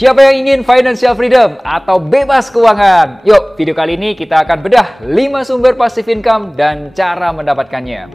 Siapa yang ingin financial freedom atau bebas keuangan? Yuk, video kali ini kita akan bedah 5 sumber passive income dan cara mendapatkannya.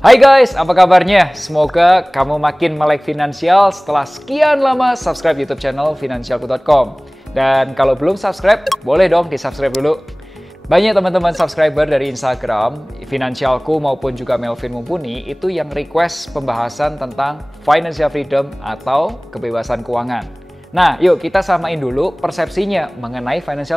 Hai guys, apa kabarnya? Semoga kamu makin melek finansial setelah sekian lama subscribe YouTube channel finansialku.com. Dan kalau belum subscribe, boleh dong di subscribe dulu. Banyak teman-teman subscriber dari Instagram, Finansialku maupun juga Melvin Mumpuni itu yang request pembahasan tentang financial freedom atau kebebasan keuangan. Nah, yuk kita samain dulu persepsinya mengenai financial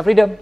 freedom.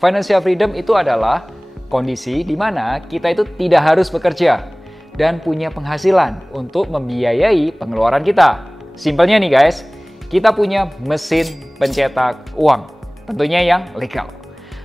Financial freedom itu adalah kondisi di mana kita itu tidak harus bekerja dan punya penghasilan untuk membiayai pengeluaran kita. Simpelnya nih guys, kita punya mesin pencetak uang, tentunya yang legal.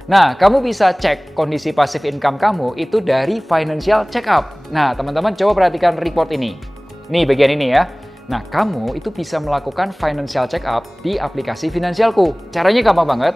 Nah, kamu bisa cek kondisi pasif income kamu itu dari financial check up. Nah, teman-teman coba perhatikan report ini. Nih bagian ini ya. Nah, kamu itu bisa melakukan financial check up di aplikasi Finansialku. Caranya gampang banget.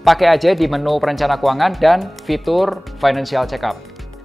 Pakai aja di menu perencana keuangan dan fitur financial check up.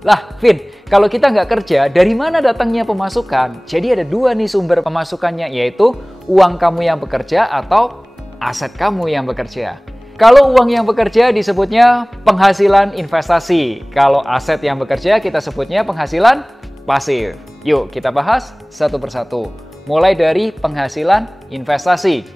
Lah, Vin, kalau kita nggak kerja, dari mana datangnya pemasukan? Jadi ada dua nih sumber pemasukannya, yaitu uang kamu yang bekerja atau aset kamu yang bekerja. Kalau uang yang bekerja disebutnya penghasilan investasi. Kalau aset yang bekerja kita sebutnya penghasilan pasif. Yuk kita bahas satu persatu. Mulai dari penghasilan investasi.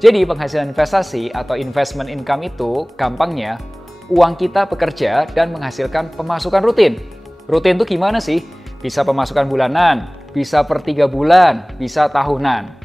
Jadi penghasilan investasi atau investment income itu gampangnya uang kita bekerja dan menghasilkan pemasukan rutin. Rutin itu gimana sih? Bisa pemasukan bulanan, bisa per tiga bulan, bisa tahunan.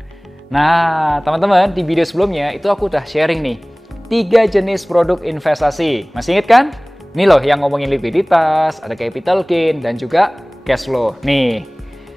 Nah, teman-teman, di video sebelumnya itu aku udah sharing nih, tiga jenis produk investasi. Masih inget kan? Ini loh yang ngomongin likuiditas, ada capital gain, dan juga cash flow. Nih.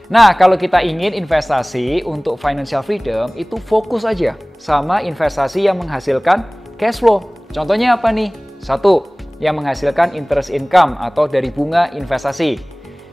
Nah, kalau kita ingin investasi untuk financial freedom, itu fokus aja sama investasi yang menghasilkan cash flow. Contohnya apa nih? Satu, yang menghasilkan interest income atau dari bunga investasi.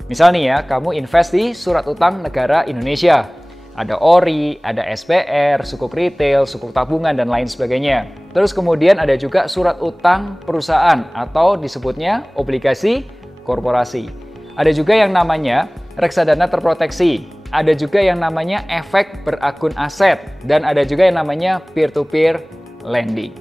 Misal nih ya, kamu invest di surat utang negara Indonesia ada ORI, ada SPR, sukuk retail, sukuk tabungan, dan lain sebagainya. Terus kemudian ada juga surat utang perusahaan atau disebutnya obligasi korporasi. Ada juga yang namanya reksadana terproteksi. Ada juga yang namanya efek berakun aset. Dan ada juga yang namanya peer-to-peer -peer lending.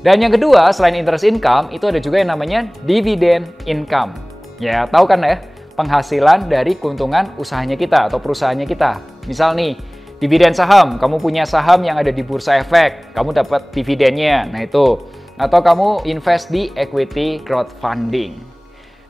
Dan yang kedua, selain interest income, itu ada juga yang namanya dividend income. Ya, tahu kan ya? Penghasilan dari keuntungan usahanya kita atau perusahaannya kita. Misal nih, dividen saham, kamu punya saham yang ada di bursa efek, kamu dapat dividennya. Nah, itu. Atau kamu invest di equity crowdfunding.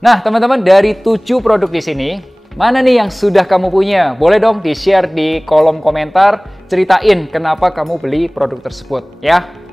Nah, teman-teman, dari tujuh produk di sini, mana nih yang sudah kamu punya? Boleh dong di-share di kolom komentar, ceritain kenapa kamu beli produk tersebut, ya.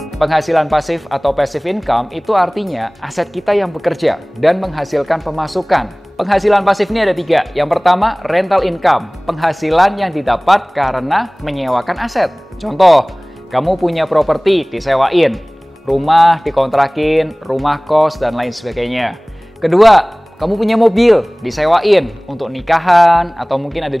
Penghasilan pasif atau passive income itu artinya aset kita yang bekerja dan menghasilkan pemasukan. Penghasilan pasif ini ada tiga. Yang pertama, rental income. Penghasilan yang didapat karena menyewakan aset. Contoh, kamu punya properti disewain. Rumah dikontrakin, rumah kos, dan lain sebagainya. Kedua, kamu punya mobil disewain untuk nikahan, atau mungkin ada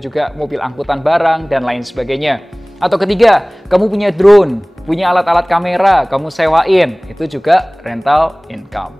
juga mobil angkutan barang, dan lain sebagainya. Atau ketiga, kamu punya drone punya alat-alat kamera, kamu sewain, itu juga rental income.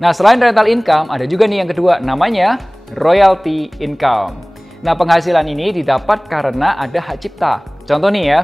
Nah, selain rental income, ada juga nih yang kedua, namanya royalty income. Nah, penghasilan ini didapat karena ada hak cipta. Contoh nih ya,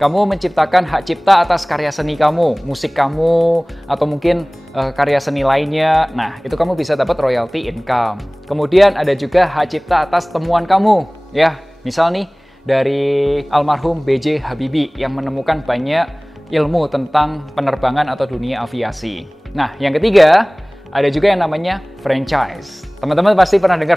kamu menciptakan hak cipta atas karya seni kamu, musik kamu, atau mungkin uh, karya seni lainnya. Nah, itu kamu bisa dapat royalty income. Kemudian ada juga hak cipta atas temuan kamu, ya. Misal nih, dari almarhum B.J. Habibie yang menemukan banyak ilmu tentang penerbangan atau dunia aviasi. Nah, yang ketiga, ada juga yang namanya franchise. Teman-teman pasti pernah dengar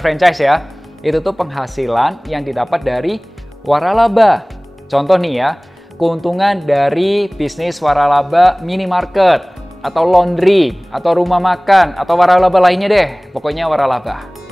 franchise ya? Itu tuh penghasilan yang didapat dari waralaba. Contoh nih ya, keuntungan dari bisnis waralaba minimarket, atau laundry, atau rumah makan, atau waralaba lainnya deh. Pokoknya waralaba.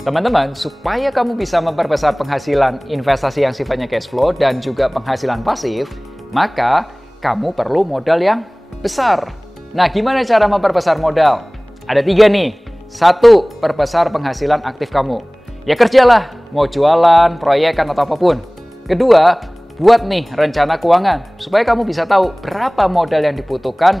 Teman-teman, supaya kamu bisa memperbesar penghasilan investasi yang sifatnya cash flow dan juga penghasilan pasif, maka kamu perlu modal yang besar. Nah, gimana cara memperbesar modal? Ada tiga nih. Satu, perbesar penghasilan aktif kamu. Ya kerjalah, mau jualan, proyekan, atau apa pun. Kedua, buat nih rencana keuangan supaya kamu bisa tahu berapa modal yang dibutuhkan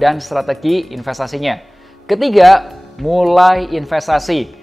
dan strategi investasinya. Ketiga, mulai investasi.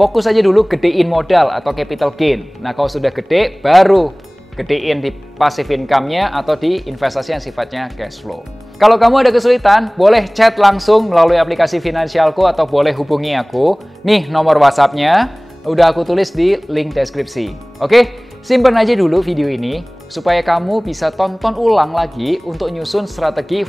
Fokus aja dulu gedein modal atau capital gain. Nah, kalau sudah gede, baru gedein di passive income-nya atau di investasi yang sifatnya cash flow. Kalau kamu ada kesulitan, boleh chat langsung melalui aplikasi Finansialku atau boleh hubungi aku. Nih nomor WhatsApp-nya, udah aku tulis di link deskripsi. Oke, simpen aja dulu video ini supaya kamu bisa tonton ulang lagi untuk nyusun strategi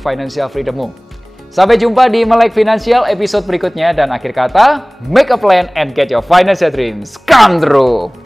financial freedommu. Sampai jumpa di Melek Financial episode berikutnya dan akhir kata, make a plan and get your financial dreams come true.